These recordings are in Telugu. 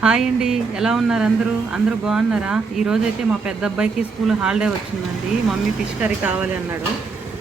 హాయ్ అండి. ఎలా ఉన్నారు అందరూ? అందరూ బాగున్నారా? ఈరోజైతే మా పెద్ద అబ్బాయికి స్కూల్ హాలిడే వచ్చిందండి. మమ్మీ ఫిష్ కర్రీ కావాలి అన్నాడు.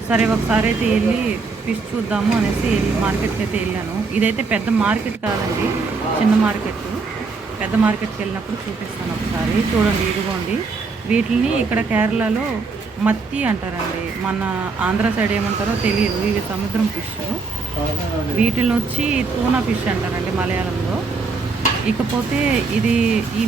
సరే ఒకసారి అయితే వెళ్ళి ఫిష్ చూద్దాము అనేసి వెళ్ళి మార్కెట్కి అయితే వెళ్ళాను. ఇదైతే పెద్ద మార్కెట్ కాదండి. చిన్న మార్కెట్. పెద్ద మార్కెట్కి వెళ్ళినప్పుడు చూపిస్తాను ఒకసారి. చూడండి ఇదిగోండి. వీటిని ఇక్కడ కేరళలో మత్తి అంటారండి. మన ఆంధ్ర సైడ్ ఏమంటారో తెలియదు. ఇవి సముద్రం ఫిష్. వీటిని వచ్చి తూనా ఫిష్ అంటారండి మలయాళంలో. ఇకపోతే ఇది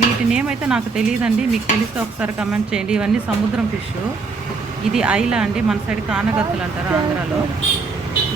వీటి నేమ్ అయితే నాకు తెలియదండి మీకు తెలిస్తే ఒకసారి కమెంట్ చేయండి. ఇవన్నీ సముద్రం ఫిష్ ఇది ఐలా అండి. మన సైడ్ కానగత్తులు అంటారు ఆంధ్రాలో.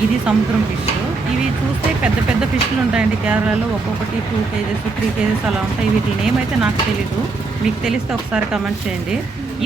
ఇది సముద్రం ఫిష్ ఇవి చూస్తే పెద్ద పెద్ద ఫిష్లు ఉంటాయండి కేరళలో. ఒక్కొక్కటి టూ కేజెస్ త్రీ కేజెస్ అలా ఉంటాయి. వీటి నేమ్ అయితే నాకు తెలీదు. మీకు తెలిస్తే ఒకసారి కమెంట్ చేయండి.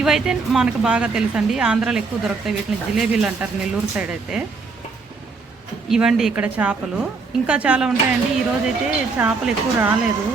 ఇవైతే మనకు బాగా తెలుసండి. ఆంధ్రాలో ఎక్కువ దొరుకుతాయి. వీటిని జిలేబీలు అంటారు నెల్లూరు సైడ్ అయితే. ఇవండి ఇక్కడ చేపలు. ఇంకా చాలా ఉంటాయండి. ఈ చేపలు ఎక్కువ రాలేదు.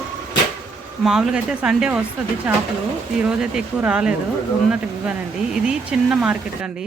మామూలుగా అయితే సండే వస్తుంది చేపలు. ఈ ఎక్కువ రాలేదు. ఉన్నట్టు ఇవ్వనండి. ఇది చిన్న మార్కెట్ అండి.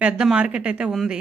పెద్ద మార్కెట్ అయితే ఉంది.